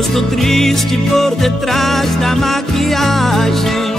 rosto triste por detrás da maquiagem,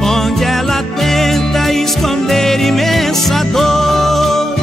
onde ela tenta esconder imensa dor.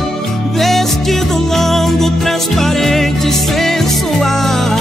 Vestido longo, transparente, sensual,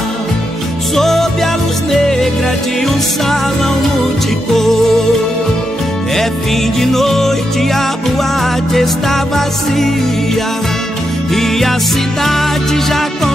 sob a luz negra de um salão multicor. É fim de noite, a boate está vazia. E a cidade já começa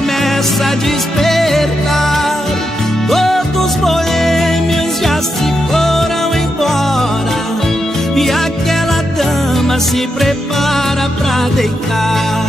se prepara pra deitar.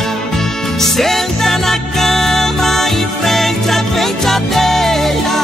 Senta na cama em frente à penteadeira.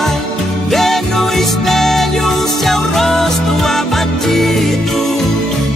Vê no espelho o seu rosto abatido.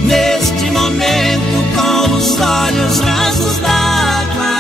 Neste momento, com os olhos rasos d'água,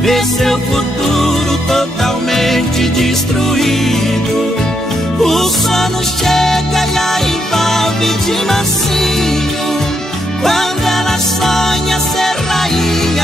vê seu futuro totalmente destruído. O sono chega e a envolve de mansinho.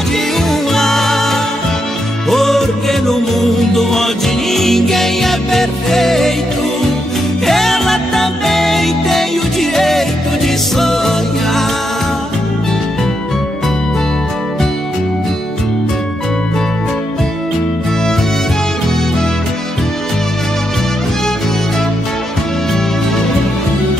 De um lar. Porque no mundo onde ninguém é perfeito,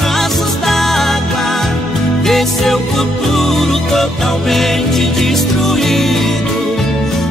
braços d'água, vê seu futuro totalmente destruído.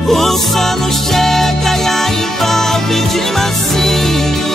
O sono chega e a envolve de macio,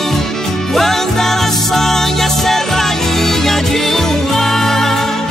quando ela sonha ser rainha de um lar,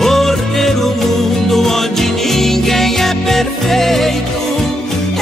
order o mundo onde ninguém é perfeito.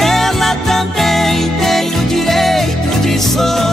Ela também tem o direito de sonhar.